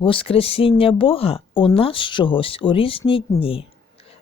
Воскресіння Бога у нас чогось у різні дні.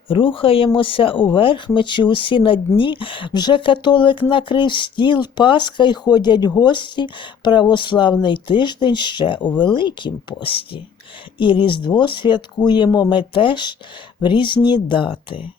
Рухаємося уверх ми чи усі на дні, вже католик накрив стіл, Пасха й ходять гості, православний тиждень ще у Великім пості. І Різдво святкуємо ми теж в різні дати.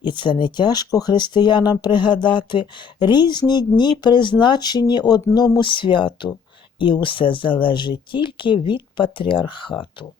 І це не тяжко християнам пригадати, різні дні призначені одному святу, і усе залежить тільки від патріархату.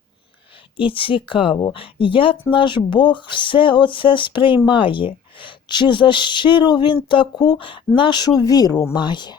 І цікаво, як наш Бог все оце сприймає, чи за щиру він таку нашу віру має.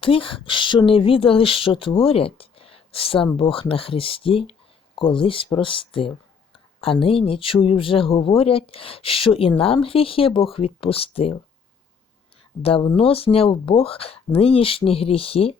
Тих, що не відали, що творять, сам Бог на Христі колись простив. А нині, чую, вже говорять, що і нам гріхи Бог відпустив. Давно зняв Бог нинішні гріхи,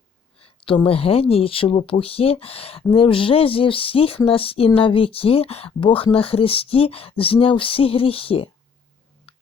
то ми генії чи лопухи, невже зі всіх нас і навіки Бог на Христі зняв всі гріхи?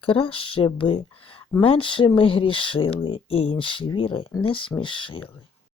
Краще би менше ми грішили і інші віри не смішили.